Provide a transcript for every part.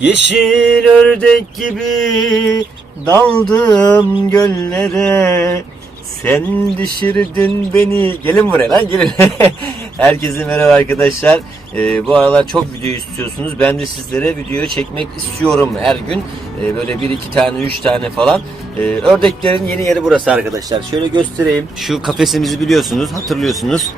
Yeşil ördek gibi daldım göllere Sen düşürdün beni. Gelin buraya lan gelin. Herkese merhaba arkadaşlar. Ee, Bu aralar çok video istiyorsunuz. Ben de sizlere video çekmek istiyorum her gün. Ee, Böyle bir iki tane üç tane falan. Ee, Ördeklerin yeni yeri burası arkadaşlar. Şöyle göstereyim. Şu kafesimizi biliyorsunuz hatırlıyorsunuz.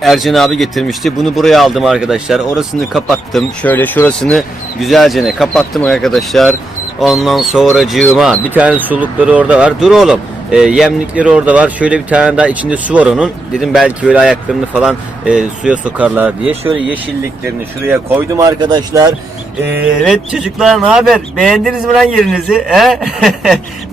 Ercan abi getirmişti. Bunu buraya aldım arkadaşlar. Orasını kapattım. Şöyle şurasını güzelce kapattım arkadaşlar. Ondan sonracığıma bir tane sulukları orada var. Dur oğlum. E, yemlikleri orada var. Şöyle bir tane daha içinde su var onun. Dedim belki böyle ayaklarını falan e, suya sokarlar diye. Şöyle yeşilliklerini şuraya koydum arkadaşlar. E, evet çocuklar ne haber? Beğendiniz mi lan yerinizi? He?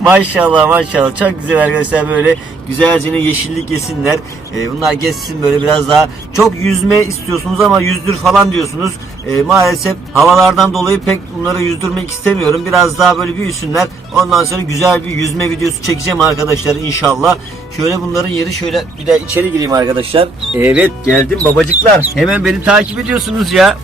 maşallah maşallah. Çok güzel arkadaşlar böyle güzelce yeşillik yesinler. E, bunlar geçsin böyle biraz daha. Çok yüzme istiyorsunuz ama yüzdür falan diyorsunuz. E, maalesef havalardan dolayı pek bunları yüzdürmek istemiyorum. Biraz daha böyle büyüsünler. Ondan sonra güzel bir yüzme videosu çekeceğim arkadaşlar inşallah. Şöyle bunların yeri şöyle bir de içeri gireyim arkadaşlar. Evet geldim babacıklar. Hemen beni takip ediyorsunuz ya.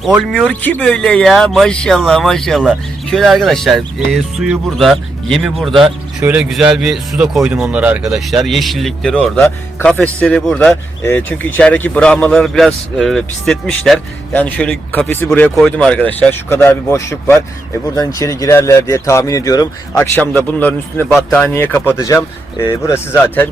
Olmuyor ki böyle ya. Maşallah maşallah. Şöyle arkadaşlar e, suyu burada. Yemi burada. Şöyle güzel bir su da koydum onlara arkadaşlar. Yeşillikleri orada. Kafesleri burada. E, çünkü içerideki brahmaları biraz e, pisletmişler. Yani şöyle kafesi buraya koydum arkadaşlar. Şu kadar bir boşluk var. E, buradan içeri girerler diye tahmin ediyorum. Akşam da bunların üstüne battaniye kapatacağım. E, burası zaten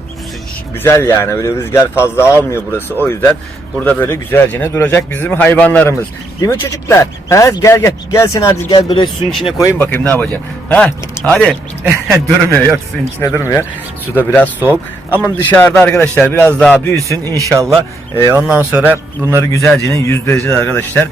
güzel yani. Öyle rüzgar fazla almıyor burası. O yüzden burada böyle güzelce duracak bizim hayvanlarımız. Değil mi çocuklar? Ha gel gel. Gel sen hadi gel böyle suyun içine koyayım bakayım ne yapacaksın ha hadi. Durmuyor yok suyun içine durmuyor. Suda biraz soğuk. Ama dışarıda arkadaşlar biraz daha büyüsün inşallah. Ee, ondan sonra bunları güzelce yüzleyeceğiz arkadaşlar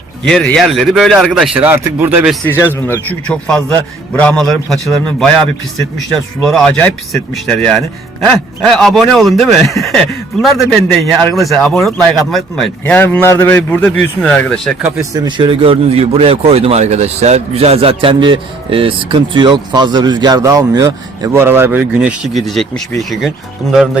Yer, yerleri böyle arkadaşlar. Artık burada besleyeceğiz bunları. Çünkü çok fazla brahmaların paçalarını bayağı bir pisletmişler. Suları acayip pisletmişler yani. Heh, heh, abone olun değil mi? bunlar da benden ya arkadaşlar. Abone olup like atmayı unutmayın. Yani bunlar da böyle burada büyüsünler arkadaşlar. Kafeslerini şöyle gördüğünüz gibi buraya koydum arkadaşlar. Güzel zaten bir e, sıkıntı yok. Fazla rüzgar da almıyor. E, bu aralar böyle güneşli gidecekmiş bir iki gün. Bunların da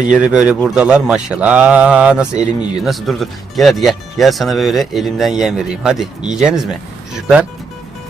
yeri böyle buradalar maşallah. Aa, nasıl elim yiyor. Nasıl dur dur. Gel hadi gel. Gel sana böyle elimden yem vereyim. Hadi yiyeceğiniz mi? Çocuklar.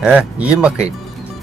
He yiyin bakayım.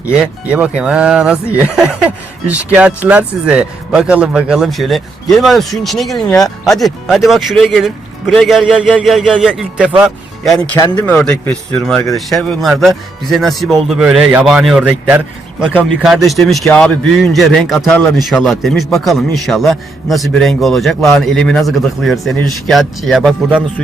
Ye, ye bakayım. Ha nasıl ye? Üçkağıtçılar size. Bakalım bakalım şöyle. Gelin hadi suyun içine girin ya. Hadi, hadi bak şuraya gelin. Buraya gel gel gel gel gel gel. İlk defa yani kendim ördek besliyorum arkadaşlar. Bunlar da bize nasip oldu böyle yabani ördekler. Bakalım bir kardeş demiş ki abi büyüyünce renk atarlar inşallah demiş. Bakalım inşallah nasıl bir rengi olacak. Lan elimi nasıl gıdıklıyor seni şikayetçi ya. Bak buradan da su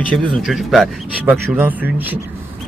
içebiliyorsun çocuklar. Şş, bak şuradan suyun için.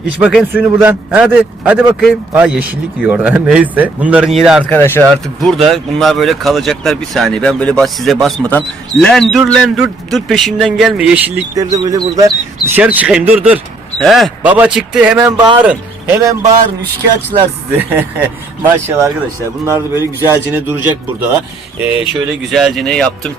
İç bakayım suyunu buradan. Hadi. Hadi bakayım. Aa yeşillik yiyor orada. Neyse. Bunların yeri arkadaşlar artık burada. Bunlar böyle kalacaklar bir saniye. Ben böyle bas size basmadan. Lan dur lan dur. Dur peşimden gelme. Yeşillikleri de böyle burada. Dışarı çıkayım. Dur dur. He baba çıktı hemen bağırın. Hemen bağırın üçkağıtçılar sizi. Maşallah arkadaşlar. Bunlar da böyle güzelce duracak burada. Ee, şöyle güzelce ne yaptım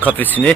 kafesini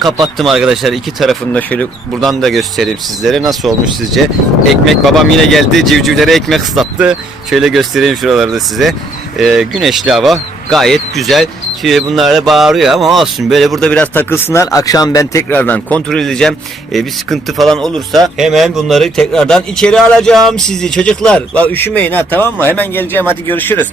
kapattım arkadaşlar. iki tarafını da şöyle buradan da göstereyim sizlere. Nasıl olmuş sizce? Ekmek babam yine geldi. Civcivlere ekmek ıslattı. Şöyle göstereyim şuraları da size. Ee, güneşli hava. Gayet güzel. Şimdi bunlar da bağırıyor ama olsun. Böyle burada biraz takılsınlar. Akşam ben tekrardan kontrol edeceğim. Ee, bir sıkıntı falan olursa hemen bunları tekrardan içeri alacağım sizi çocuklar. Bak üşümeyin ha tamam mı? Hemen geleceğim hadi görüşürüz.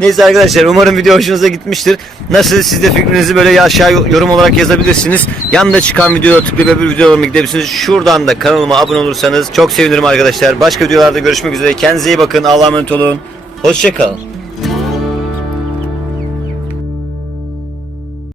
Neyse arkadaşlar umarım video hoşunuza gitmiştir. Nasıl siz de fikrinizi böyle aşağı yorum olarak yazabilirsiniz. Yanında çıkan videoya tıklayıp öbür videolarıma gidebilirsiniz. Şuradan da kanalıma abone olursanız çok sevinirim arkadaşlar. Başka videolarda görüşmek üzere. Kendinize iyi bakın. Allah'a emanet olun. Hoşçakalın.